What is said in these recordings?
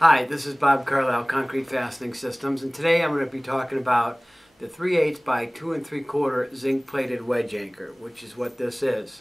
Hi, this is Bob Carlisle, Concrete Fastening Systems, and today I'm going to be talking about the 3 8 by 2 and 3 quarter zinc plated wedge anchor, which is what this is.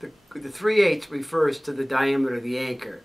The, the 3 8 refers to the diameter of the anchor.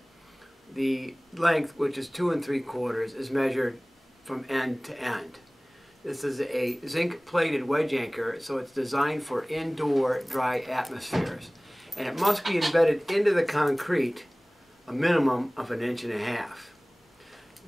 The length, which is 2 and 3 quarters, is measured from end to end. This is a zinc plated wedge anchor, so it's designed for indoor dry atmospheres. And it must be embedded into the concrete a minimum of an inch and a half.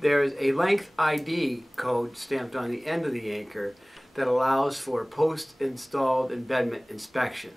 There's a length ID code stamped on the end of the anchor that allows for post-installed embedment inspection.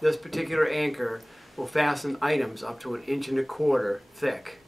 This particular anchor will fasten items up to an inch and a quarter thick.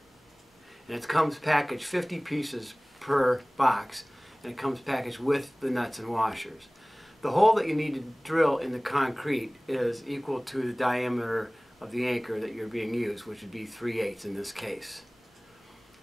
And it comes packaged 50 pieces per box and it comes packaged with the nuts and washers. The hole that you need to drill in the concrete is equal to the diameter of the anchor that you're being used, which would be 3 eighths in this case.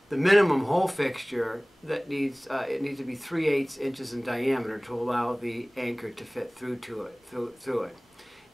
The minimum hole fixture that needs uh, it needs to be 3 eighths inches in diameter to allow the anchor to fit through to it through, through it.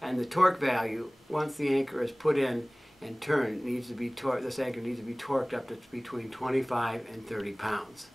And the torque value, once the anchor is put in and turned, needs to be tor this anchor needs to be torqued up to between 25 and 30 pounds.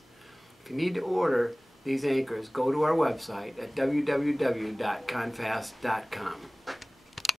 If you need to order these anchors, go to our website at www.confast.com.